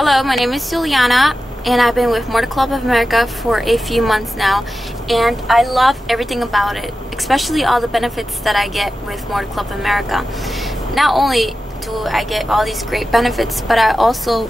Hello, my name is Juliana and I've been with Motor Club of America for a few months now and I love everything about it, especially all the benefits that I get with Motor Club of America. Not only do I get all these great benefits, but I also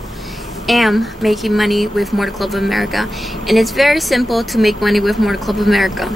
am making money with Motor Club of America and it's very simple to make money with Motor Club of America.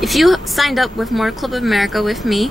If you signed up with Motor Club of America with me,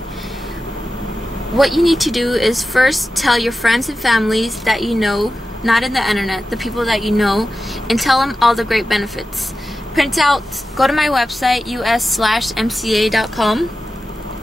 what you need to do is first tell your friends and families that you know not in the internet, the people that you know, and tell them all the great benefits. Print out, go to my website, us-mca.com,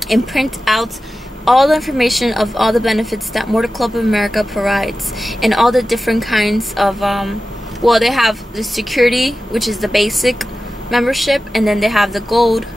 and print out all the information of all the benefits that Motor Club of America provides, and all the different kinds of, um, well, they have the security, which is the basic membership, and then they have the gold,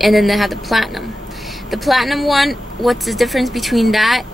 and then they have the platinum. The platinum one, what's the difference between that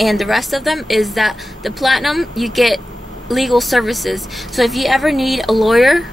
and the rest of them is that the platinum you get legal services. So if you ever need a lawyer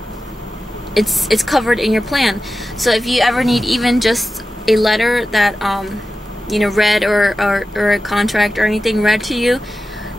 it's it's covered in your plan. So if you ever need even just a letter that um you know read or, or or a contract or anything read to you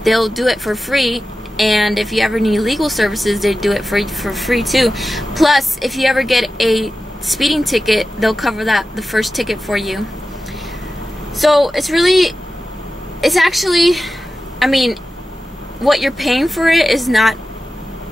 they'll do it for free. And if you ever need legal services they do it for for free too. Plus if you ever get a speeding ticket they'll cover that the first ticket for you. So it's really it's actually, I mean, what you're paying for it is not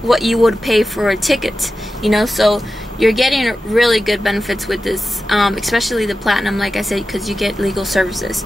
what you would pay for a ticket, you know, so you're getting really good benefits with this, um, especially the platinum, like I said, because you get legal services.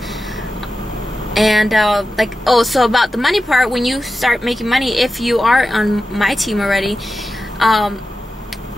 And uh, like, oh, so about the money part, when you start making money, if you are on my team already, um,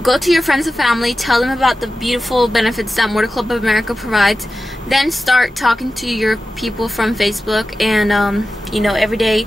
go to your friends and family, tell them about the beautiful benefits that Motor Club of America provides, then start talking to your people from Facebook and, um, you know, every day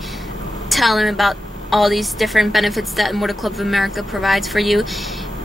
tell them about all these different benefits that Motor Club of America provides for you.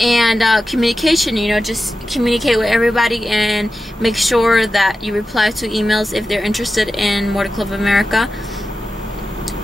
And uh, communication, you know, just communicate with everybody and make sure that you reply to emails if they're interested in Motor Club of America.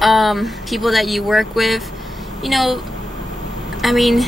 Um, people that you work with, you know, I mean,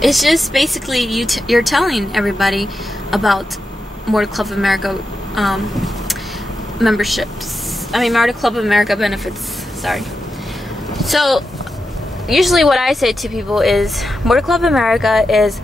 it's just basically you you're telling everybody about Motor Club of America um, memberships. I mean, Motor Club of America benefits. Sorry. So usually, what I say to people is Motor Club America is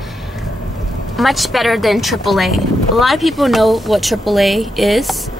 much better than AAA. A lot of people know what AAA is,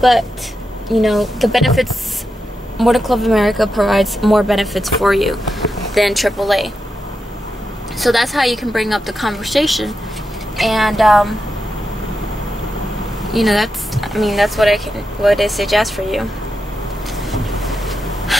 but you know the benefits. Motor Club America provides more benefits for you than AAA. So that's how you can bring up the conversation. And, um, you know, that's, I mean, that's what I can, what I suggest for you.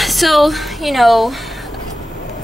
So, you know,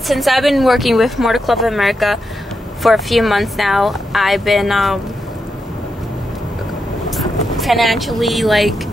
since I've been working with Motor Club of America for a few months now, I've been, um, financially, like,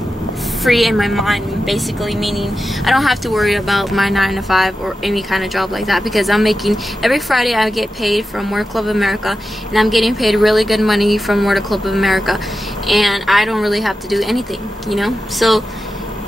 free in my mind, basically, meaning I don't have to worry about my 9 to 5 or any kind of job like that because I'm making, every Friday I get paid from Motor Club America and I'm getting paid really good money from Motor Club of America and I don't really have to do anything, you know? So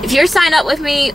if you're signed up with me,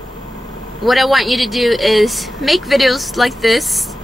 what I want you to do is make videos like this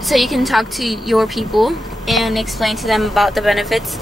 so you can talk to your people and explain to them about the benefits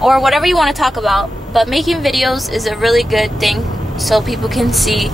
or whatever you want to talk about but making videos is a really good thing so people can see,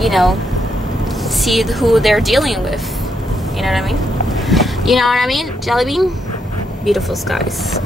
you know, see who they're dealing with. You know what I mean? You know what I mean? Jelly bean? Beautiful skies.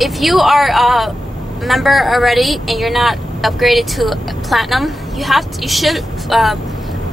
If you are a member already and you're not upgraded to platinum, you have to, you should uh,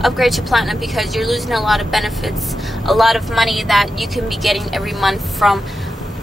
upgrade to platinum because you're losing a lot of benefits, a lot of money that you can be getting every month from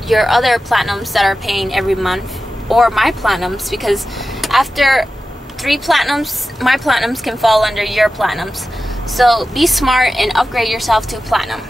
your other platinums that are paying every month or my platinums because after three platinums, my platinums can fall under your platinums. So be smart and upgrade yourself to platinum.